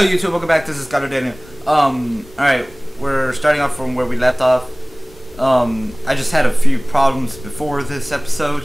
Hello YouTube, welcome back. This is Skylord Daniel. Um, alright, we're starting off from where we left off. Um, I just had a few problems before this episode.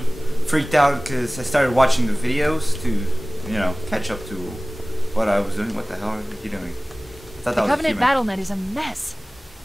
Freaked out because I started watching the videos to, you know, catch up to what I was doing. What the hell are you doing? The Covenant. BattleNet is a mess.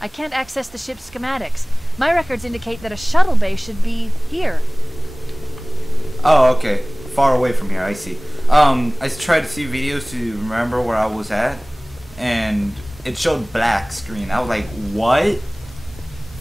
I can't access the ship's schematics. My records indicate that a shuttle bay should be here. Oh, okay. Far away from here, I see. Um, I tried to see videos to remember where I was at, and it showed black screen. I was like, what?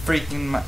Freaking my...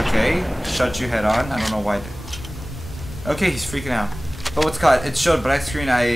Okay, shut your head on. I don't know why. Okay, he's freaking out. But what's called? It showed black screen. I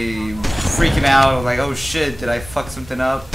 freaking out. Like, oh shit, did I fuck something up?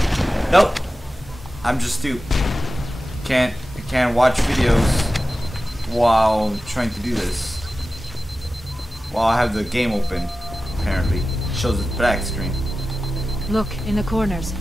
Nope. I'm just stupid. Can't can't watch videos while trying to do this. While I have the game open, apparently. shows a black screen. Look, in the corners.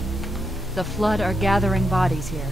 The Flood are gathering bodies here.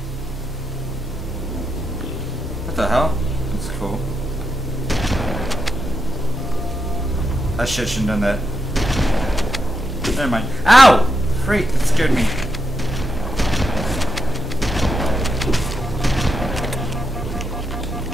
What the hell? That's cool. I shit shouldn't done that. Never mind. Ow! Freak, that scared me.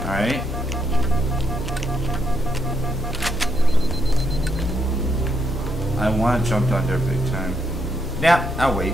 Alright. I want to jump down there big time. Yeah, I'll wait.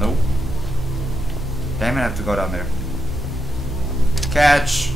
Nope. Damn it, I have to go down there. Catch!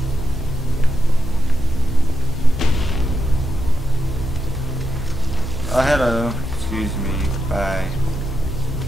Oh, hello. Excuse me. Bye.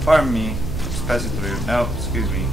Pardon me. Just passing through. No, excuse me.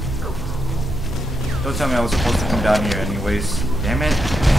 Don't tell me I was supposed to come down here anyways. Damn it.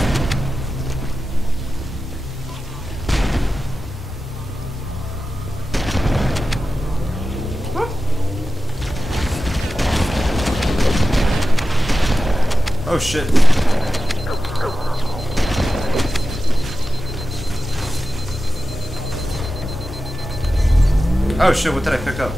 Oh shit, what did I pick up?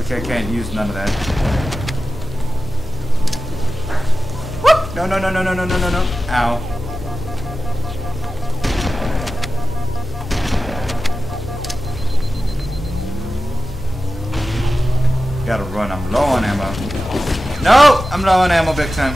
Okay, I can't use none of that. Whoop! No, no, no, no, no, no, no, no, no. Ow. Gotta run, I'm low on ammo. No! I'm low on ammo big time.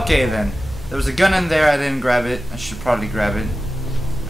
Okay then. There was a gun in there, I didn't grab it. I should probably grab it.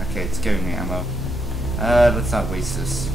Okay, it's giving me ammo. Uh, let's not waste this.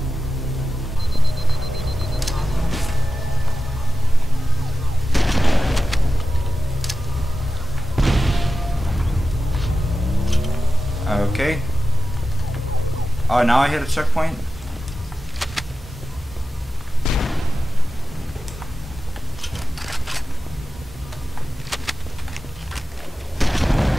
Okay. Oh, now I hit a checkpoint?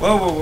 Whoa, whoa,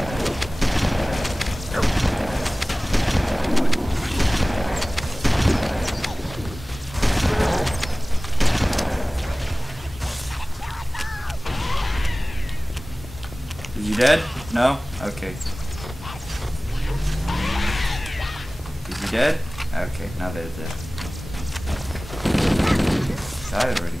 Died already.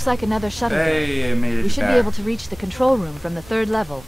Looks like another shuttle. Hey, I made it We should back. be able to reach the control room from the third level.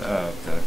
Oh, okay.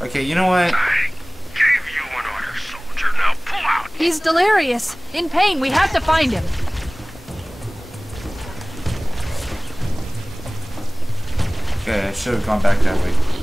Okay, you know what? I gave you an order, soldier. Now pull out. He's delirious. In pain. We have to find him. Okay, I should have gone back that way.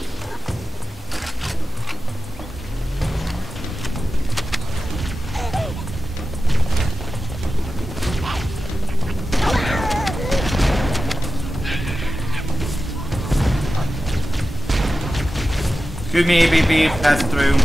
Excuse me, beep, pass through.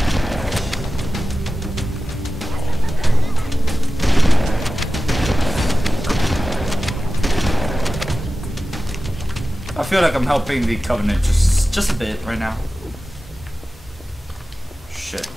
I feel like I'm helping the Covenant just just a bit right now. Shit.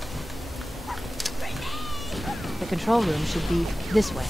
The control room should be this way.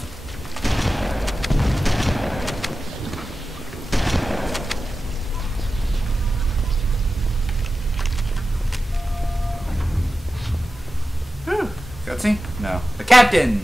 Cutscene? No. The captain!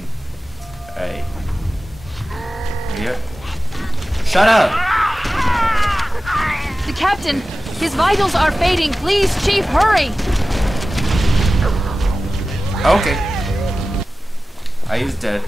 Hey. Here. Shut up! The captain! His vitals are fading! Please, Chief, hurry! Okay. I he's dead.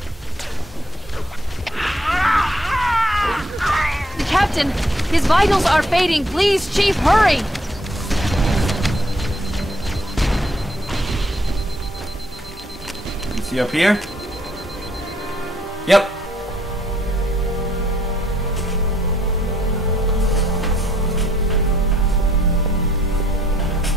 The captain! His vitals are fading! Please, Chief, hurry! You see up here?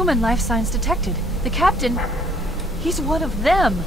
Human life signs detected. The captain, he's one of them.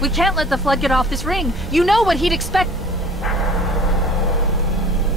We can't let the flood get off this ring. You know what he'd expect.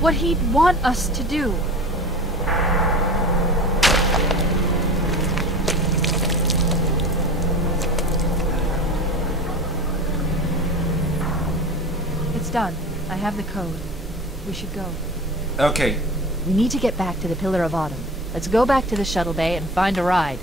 What he'd want us to do. It's done. I have the code. We should go. Okay. We need to get back to the Pillar of Autumn. Let's go back to the shuttle bay and find a ride.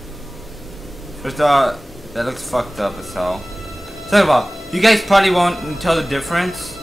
First off, that looks fucked up as hell. Second of all, you guys probably won't tell the difference,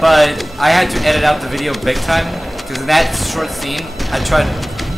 but I had to edit out the video big time, because in that short scene, I tried,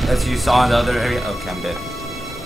as you saw in the other area, okay, I'm dead.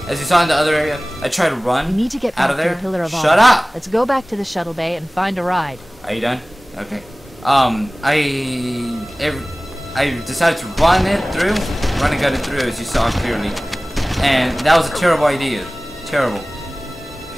As you saw in the other area, I tried to run We need to get out of there. the Pillar of Shut Autumn. up! Let's go back to the shuttle bay and find a ride. Are you done? Okay. Um, I ev I decided to run it through, run and gun it through, as you saw clearly, and that was a terrible idea, terrible,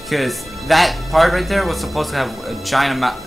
because that part right there was supposed to have a giant amount,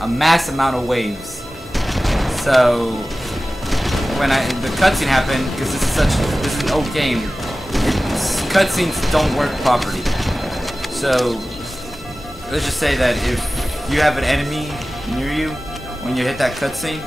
a mass amount of waves. So when I the cutscene happened, because this is such this is an old game, cutscenes don't work properly. So let's just say that if you have an enemy near you when you hit that cutscene,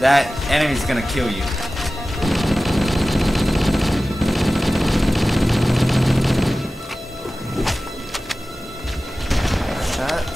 that enemy's gonna kill you.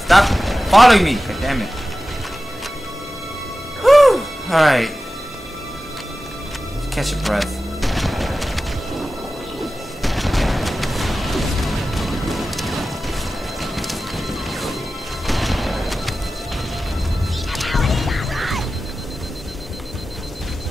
Stop following me! God damn it. Alright. Catch your breath.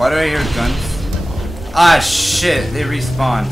Why do I hear guns? Ah shit, they respawn.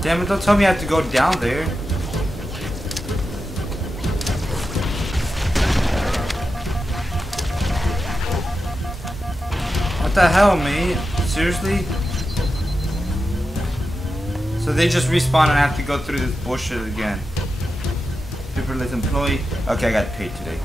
Damn it, don't tell me I have to go down there. What the hell, mate? Seriously? So they just respawn and I have to go through this bullshit again. Paperless employee. Okay, I got paid today.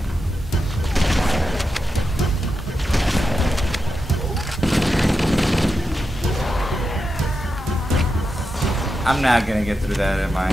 I'm not gonna get through that, am I?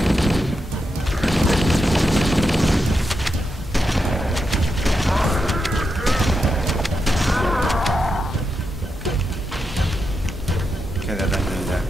Okay, that doesn't do that.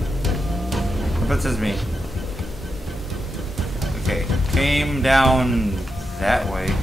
What says me? Okay, came down that way.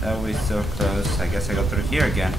That way so close. I guess I go through here again.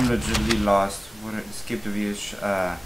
I'm legitimately lost. What? Skip the view. Uh.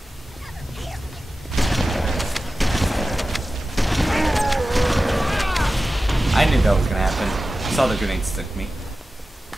I knew that was gonna happen. I saw the grenade stick me.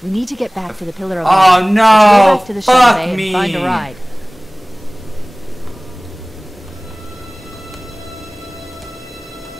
We need to get back to the Pillar of Oh, no! Let's go back to the Fuck me! find a ride.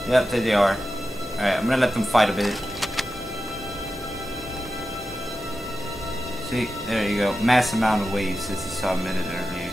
Yep, there they are. Alright, I'm gonna let them fight a bit. See, there you go. Mass amount of waves as you saw a minute earlier.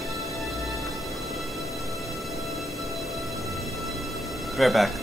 Right back.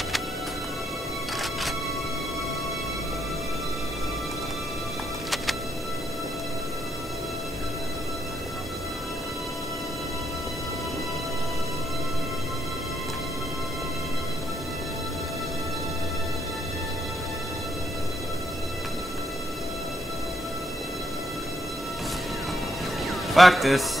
Fuck this.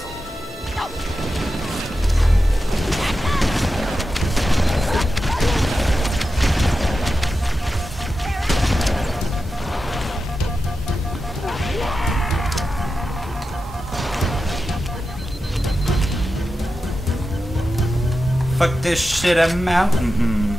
Fuck this shit, I'm out. Mm-mm. Oh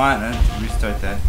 want to restart that.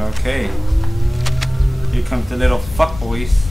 Okay. Here comes the little fuck boys.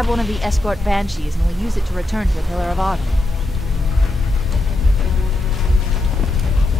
Grab one of the escort banshees and we'll use it to return to the Pillar of Autumn.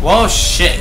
Whoa, shit.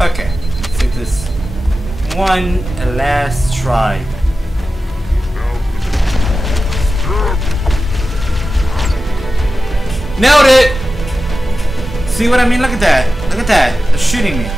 Okay, let's take this one last try. Nailed it! See what I mean? Look at that. Look at that. They're shooting me.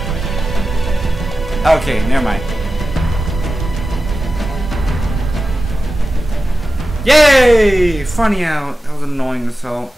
Okay, never mind. Yay! Funny out. That was annoying as hell.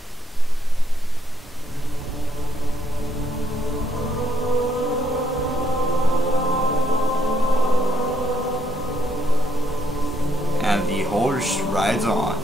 And the horse rides on.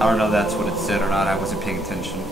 I don't know if that's what it said or not. I wasn't paying attention.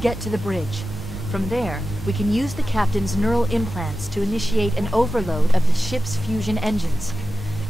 Get to the bridge. From there, we can use the captain's neural implants to initiate an overload of the ship's fusion engines.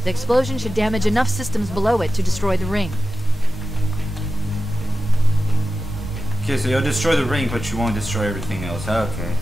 The explosion should damage enough systems below it to destroy the ring. Okay, so you'll destroy the ring, but you won't destroy everything else. Okay.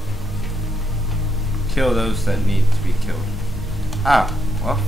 Kill those that need to be killed. Ah, well.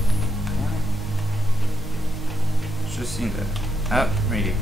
Just seen that. Ah, radio.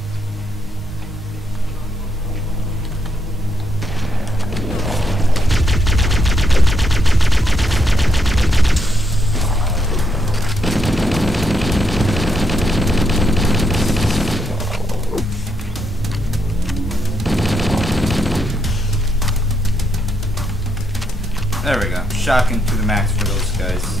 Shocking to the max for those guys.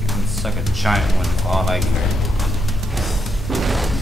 You can suck a giant one for all I care.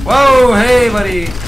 Whoa, hey buddy!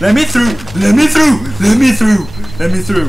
Let me through! Let me through! Let me through! Let me through!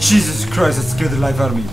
Jesus Christ, that scared the life out of me.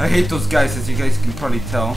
I hate those guys, as you guys can probably tell.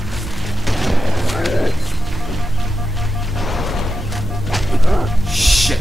Shit.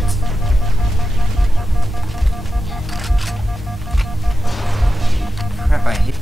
Crap, I hate.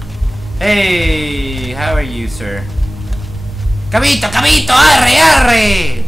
Hey, how are you, sir? Cabito, cabito, arre, arre!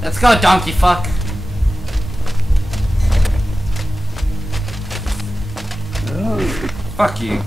Let's go, donkey fuck. Oh, fuck you.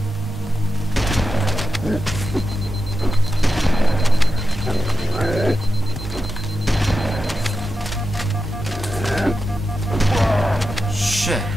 Shit.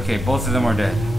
Okay, both of them are dead.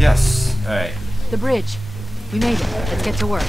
Yes, alright. The bridge. We made it. Let's get to work.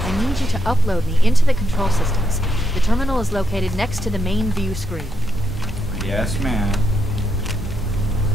I need you to upload me into the control systems. The terminal is located next to the main view screen. Yes, ma'am.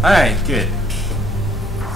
Alright, good.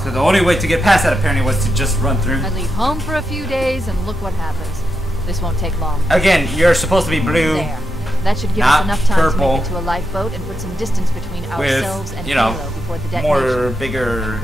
So the only way to get past that apparently was to just run through. I leave home for a few days and look what happens. This won't take long. Again, you're supposed to be blue There. That should give Not us enough time to purple. make it to a lifeboat and put some distance between with, ourselves and you know, Halo before the detonation. more bigger,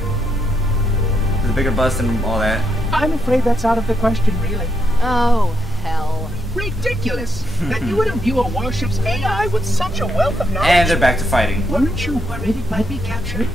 the bigger bus and all that. I'm afraid that's out of the question, really. Oh, hell. Ridiculous! that you would imbue a warship's AI with such a wealth of knowledge. And they're back to fighting. Weren't you worried it might be captured?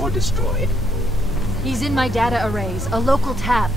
Or destroyed? He's in my data arrays, a local tab.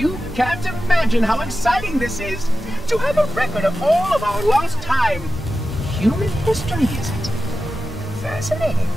You can't imagine how exciting this is! To have a record of all of our lost time! Human history, is it? Fascinating.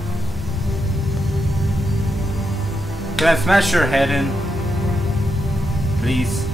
Can I smash your head in? Please.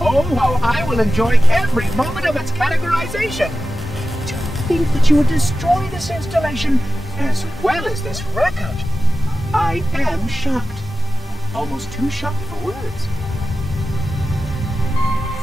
Oh, how I will enjoy every moment of its categorization! To think that you would destroy this installation as well as this record! I am shocked. Almost too shocked for words.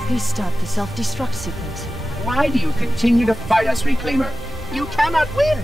Please stop the self-destruct sequence. Why do you continue to fight us, Reclaimer? You cannot win!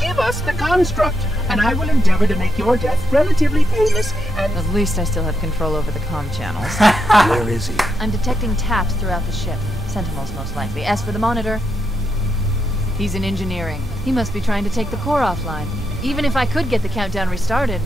give us the construct, and I will endeavor to make your death relatively painless and At least I still have control over the comm channels. Where is he? I'm detecting taps throughout the ship. Sentinels, most likely. As for the monitor, he's in engineering. He must be trying to take the core offline. Even if I could get the countdown restarted,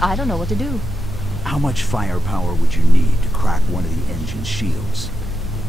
I don't know what to do. How much firepower would you need to crack one of the engine's shields?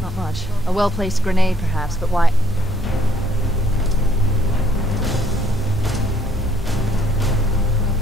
Not much. A well-placed grenade, perhaps, but why?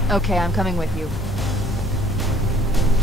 Okay, I'm coming with you.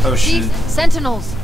Oh shit. Chief, sentinels!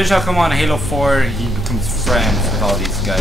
Strange how come on Halo 4 he becomes friends with all these guys.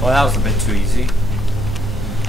Well, that was a bit too easy.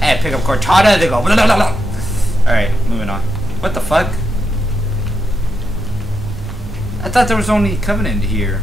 Hey, pick up Cortana, they go blah, blah, blah, blah. Alright, moving on. What the fuck? I thought there was only Covenant here.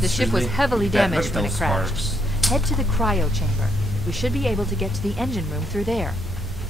The ship was heavily damaged when it crashed. sparks. Head to the cryo chamber. We should be able to get to the engine room through there.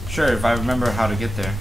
Sure, if I remember how to get there.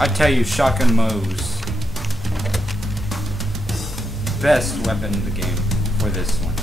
I tell you, shotgun Moe's best weapon in the game for this one.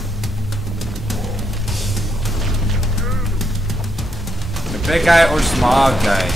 The big guy or small guys?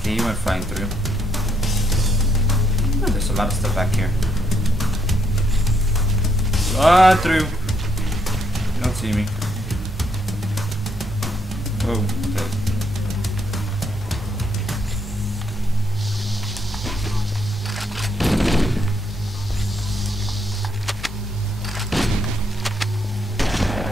Okay, he went flying through. Oh, there's a lot of stuff back here. Run through. Don't see me. Whoa.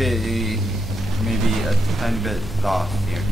Been maybe a tiny bit lost here.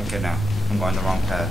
Okay, now I'm going the wrong path.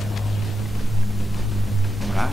Am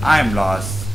I? I'm lost.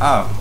Oh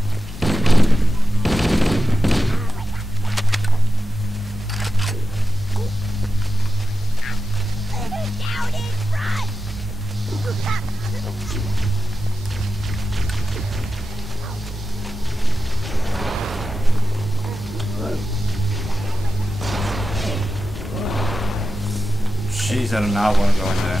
I do not want to go in there.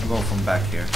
I'll go from back here.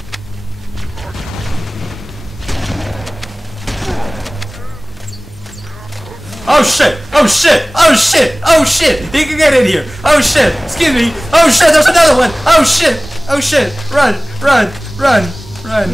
Oh shit! Oh shit! Oh shit! Oh shit! He can get in here! Oh shit! Excuse me! Oh shit! There's another one! Oh shit! Oh shit! Run! Run! Run! Run!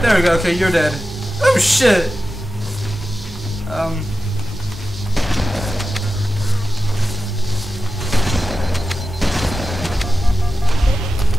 There we go. Okay, you're dead. Oh shit! Um.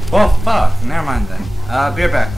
Well, fuck. Never mind then. Uh, be right back.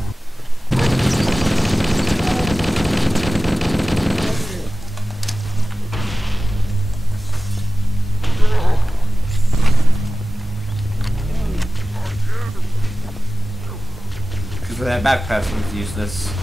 Because that backpack was useless.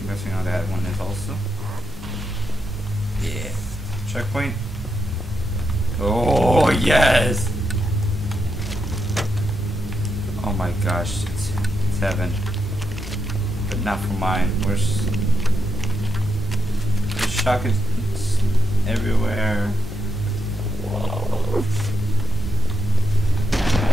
I'm guessing how that one is also. Yeah. Checkpoint. Oh, yes! Oh my gosh, it's, heaven. But not for mine. Where's... The shock is everywhere.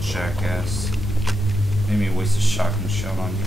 Jackass. Made me waste a shotgun shell on you.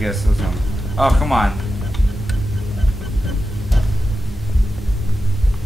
Guess it was on. Oh, come on.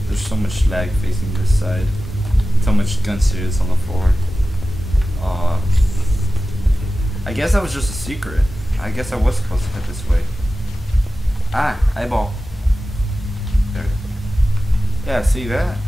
There's so much lag facing this side. So much gun series on the floor. Uh, I guess that was just a secret. I guess I was supposed to head this way. Ah, eyeball. There. Yeah, see that?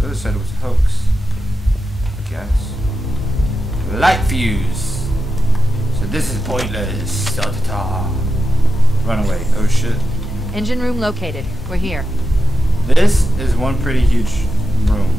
The other side was a hoax. I guess. Light fuse. So this is pointless. Da, da, da. Run away. Oh shit. Engine room located. We're here. This is one pretty huge room.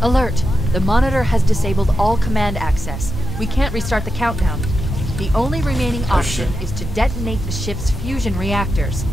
Alert! The monitor has disabled all command access. We can't restart the countdown. The only remaining Oh, option shit. is to detonate the ship's fusion reactors.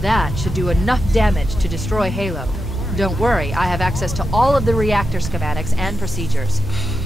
That should do enough damage to destroy Halo. Don't worry, I have access to all of the reactor schematics and procedures.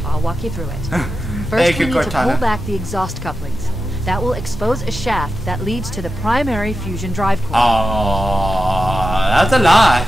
I'll walk you through it. First, Thank we you, need to pull back the exhaust couplings. That will expose a shaft that leads to the primary fusion drive core. Oh, that's a lot.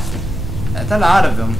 That's a lot of them.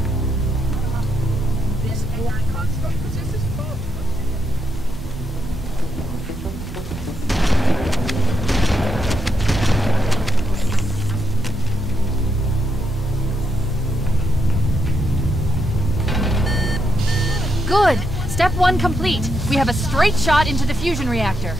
Complete. We have a straight shot into the fusion reactor.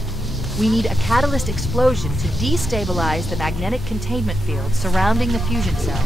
We need a catalyst explosion to destabilize the magnetic containment field surrounding the fusion cell.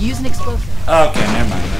Use an explosive. Okay, never mind.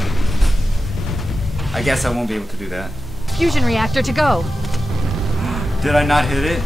I guess I won't be able to do that. Fusion reactor to go. Did I not hit it?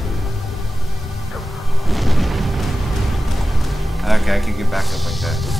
Okay, I can get back up like that.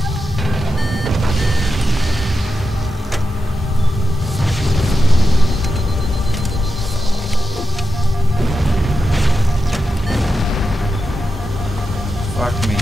Fuck me.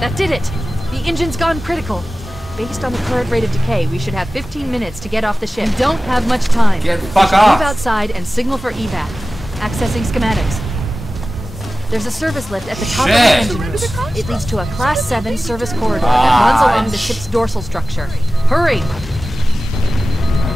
That did it! The engine's gone critical. Based on the current rate of decay, we should have 15 minutes to get off the ship. We don't have much time. Get We fuck off! Move outside and signal for evac. Accessing schematics. There's a service lift at the top Shit. of the engine room. It leads to a Class 7 service corridor Ah, that runs along the ship's dorsal structure. Hurry!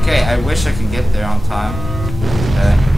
Okay, I wish I could get there on time. Uh,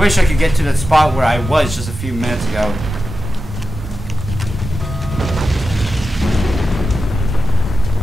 wish I could get to the spot where I was just a few minutes ago.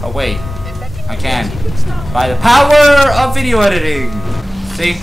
Oh wait, I can. By the power of video editing! See?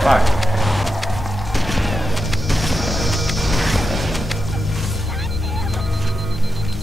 Fuck.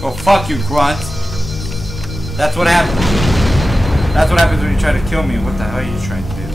Oh fuck you, grunt. That's what happens. That's what happens when you try to kill me. What the hell are you trying to do?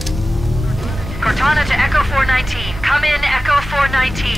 Cortana to Echo 419. Come in, Echo 419.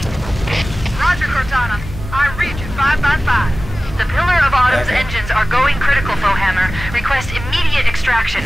Roger, Cortana. I read you 5 by 5 The Pillar of Autumn's Okay. engines are going critical, Foehammer. Request immediate extraction.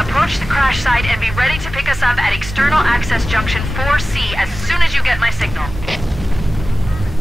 Approach the crash site and be ready to pick us up at External Access Junction 4C as soon as you get my signal.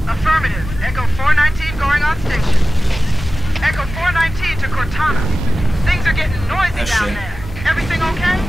Affirmative. Echo 419 going on station. Echo 419 to Cortana. Things are getting noisy That's down shit. there. Everything okay?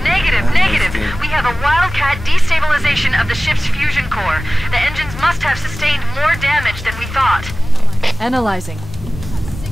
Negative, negative. We have a Wildcat destabilization of the ship's fusion core. The engines must have sustained more damage than we thought. Analyzing.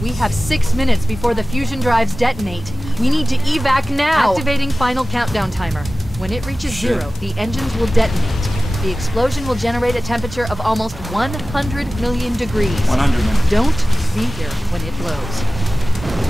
We have six minutes before the fusion drives detonate. We need to evac now! Activating final countdown timer. When it reaches Shit. zero, the engines will detonate. The explosion will generate a temperature of almost 100 million degrees. 100 minutes. Don't be here when it blows.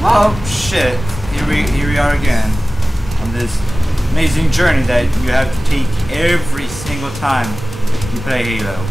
Oh shit! Here we here we are again on this amazing journey that you have to take every single time you play Halo.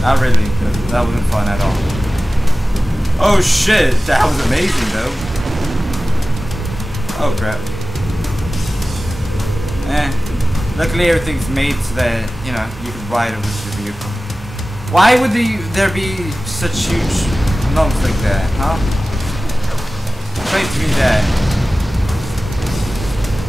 Not really. That wasn't fun at all. Oh shit! That was amazing though. Oh crap. Eh. Luckily everything's made so that, you know, you can ride it with your vehicle. Why would the, there be such huge lumps like that, huh? Explain to me that.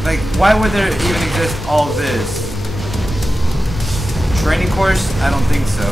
Like, why would there even exist all this? Training course? I don't think so.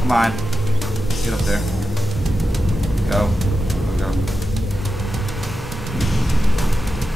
Come on. Get up there. Go. Go,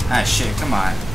Ah, shit, come on.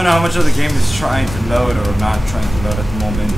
Wonder how much of the game is trying to load or not trying to load at the moment.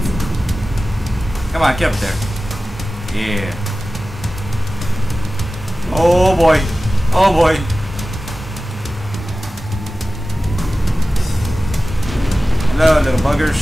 Come on, get up there. Yeah. Oh boy. Oh boy. Hello, little buggers.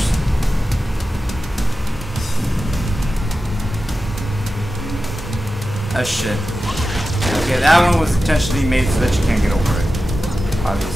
Ah shit. Okay, that one was intentionally made so that you can't get over it. Obviously.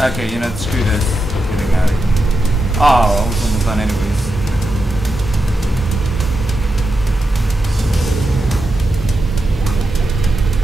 Okay, you know, screw this. Getting out of here. Oh, I was almost done anyways.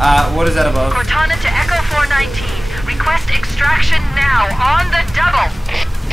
Uh, what is that about? Cortana to Echo 419. Request extraction now, on the double.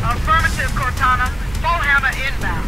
Affirmative, Cortana. Foehammer inbound.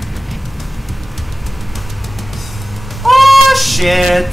Oh, shit!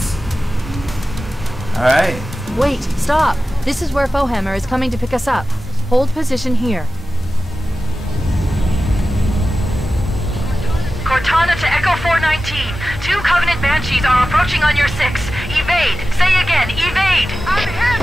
Alright. Wait, stop! This is where Foehammer is coming to pick us up. Hold position here. Cortana to Echo 419. Two Covenant Banshees are approaching on your six. Evade. Say again, evade. I'm hit!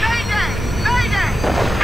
Mayday! Mayday!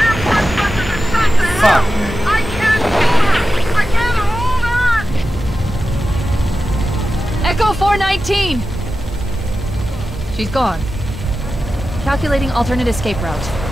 Airport buses are shot to Fuck. hell! I can't hold her! I can't hold her! Echo 419! She's gone. Calculating alternate escape route.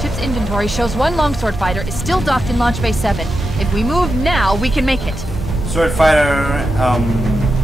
Ship's inventory shows one longsword fighter is still docked in Launch Bay 7. If we move now, we can make it. Sword fighter, um,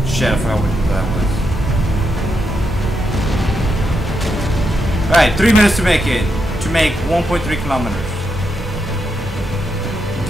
shit, I forgot that was. Alright, three minutes to make it. To make 1.3 kilometers.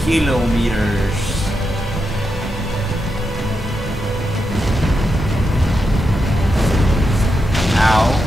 Kilometers. Ow.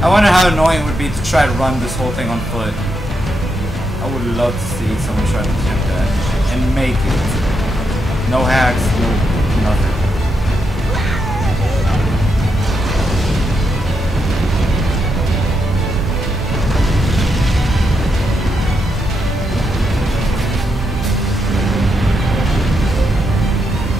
I wonder how annoying it would be to try to run this whole thing on foot. I would love to see someone try to attempt that and make it. No hacks, no nothing.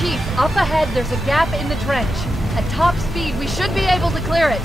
Chief, up ahead there's a gap in the trench. At top speed, we should be able to clear it.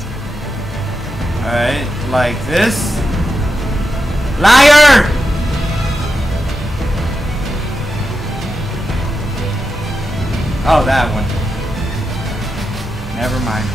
Alright, like this. Liar! Oh, that one. Never mind.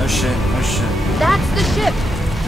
Oh shit, oh shit. That's the ship.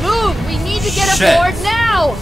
Move! We need to get Shit. aboard now!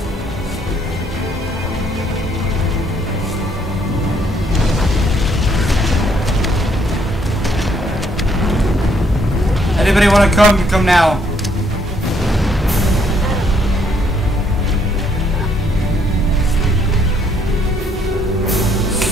Anybody wanna come? Come now.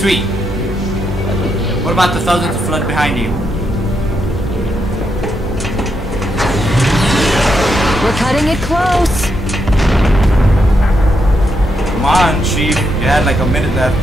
Sweet. What about the thousands of flood behind you? We're cutting it close. Come on, Chief. You had like a minute left.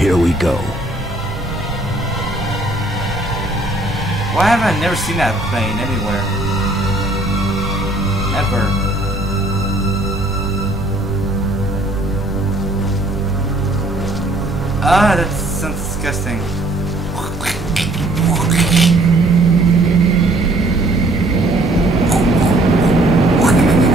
Here we go. Why have I never seen that plane anywhere? Ever. Ah, that sounds disgusting.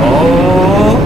Oh.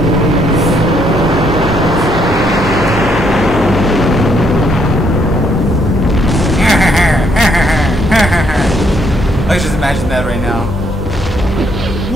I can just imagine that right now.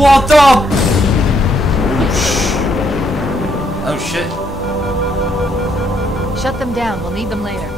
What up? Oh shit. Shut them down. We'll need them later.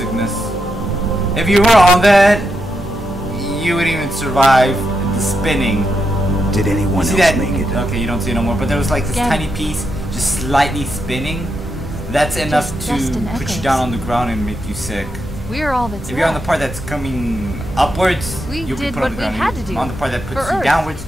Such realisticness. If you were on that, you wouldn't even survive the spinning. Did anyone See else that? make it? Okay, you don't see it no more. But there was like this Yeah. tiny piece just slightly spinning. That's enough Just to dust and put you down on the ground and make you sick. We're all that's If you're on the part that's coming upwards, We you'll be did put on what the we ground. had to do On the part that puts for you downwards,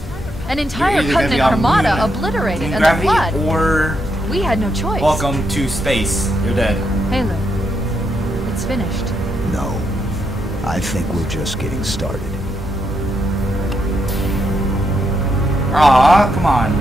An entire either gonna be Covenant on armada moon- obliterated moon in the flood. or We had no choice. welcome to space. You're dead. Halo. It's finished. No. I think we're just getting started. Ah, come on.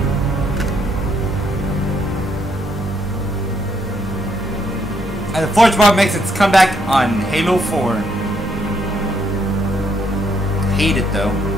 And the Forge Bar makes its comeback on Halo 4. Hate it though.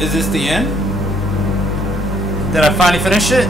Is this the end? Did I finally finish it?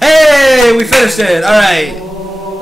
Hey, we finished it. All right.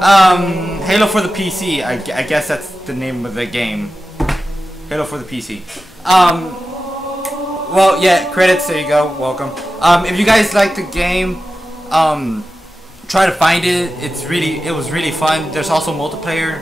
Um, Halo for the PC. I, I guess that's the name of the game. Halo for the PC. Um, well, yeah, credits. There you go. Welcome. Um, if you guys like the game, um, try to find it. It's really, it was really fun. There's also multiplayer.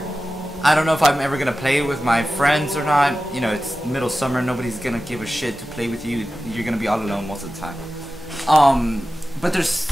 I don't know if I'm ever gonna play with my friends or not. You know, it's middle summer. Nobody's gonna give a shit to play with you. You're gonna be all alone most of the time. Um, but there's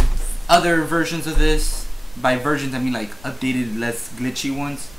other versions of this. By versions, I mean like updated, less glitchy ones.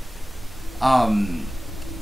Um,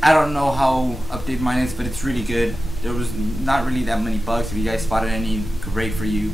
I don't know how updated mine is, but it's really good. There was not really that many bugs. If you guys spotted any, great for you.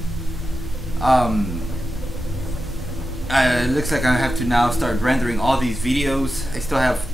Um, uh, it looks like I have to now start rendering all these videos. I still have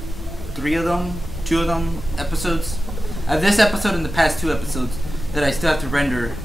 three of them, two of them episodes. Have this episode and the past two episodes that I still have to render.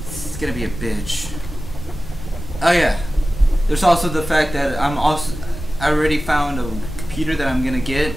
It's gonna be a bitch. Oh yeah. There's also the fact that I'm also I already found a computer that I'm gonna get.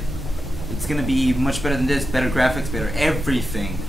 It's gonna be much better than this, better graphics, better everything.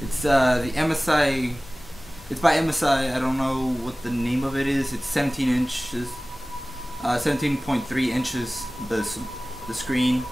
It's uh the MSI it's by MSI, I don't know what the name of it is. It's 17 inches uh, 17.3 inches the the screen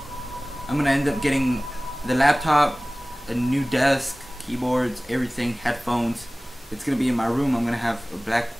I'm gonna end up getting the laptop, a new desk, keyboards, everything, headphones. It's gonna be in my room. I'm gonna have a black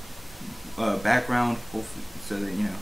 uh, background, hopefully, so that you know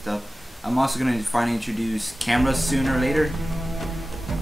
stuff. I'm also gonna finally introduce cameras sooner or later.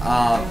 Uh,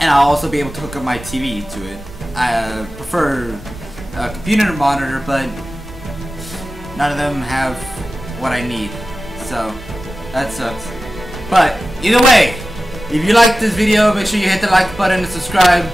and I'll also be able to hook up my TV to it. I uh, prefer a computer monitor, but none of them have what I need. So that sucks. But either way, if you like this video, make sure you hit the like button and subscribe.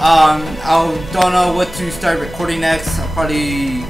Um, I don't know what to start recording next. I'll probably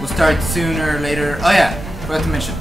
will start sooner or later. Oh yeah, forgot to mention.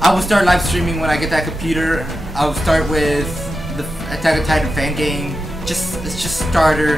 I will start live streaming when I get that computer. I will start with the Attack on Titan fan game. Just it's just starter.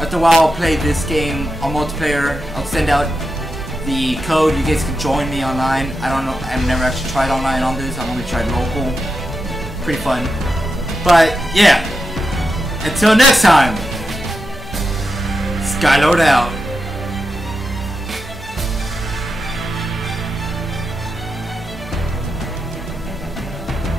After a while, I'll play this game on multiplayer. I'll send out the code. You guys can join me online. I don't know. I've never actually tried online on this. I've only tried local. Pretty fun. But yeah. Until next time. Skylord out.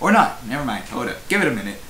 Or not. Never mind. Hold up. Give it a minute.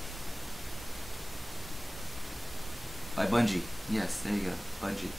By Bungie. Yes, there you go. Bungie.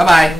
Well, bye-bye.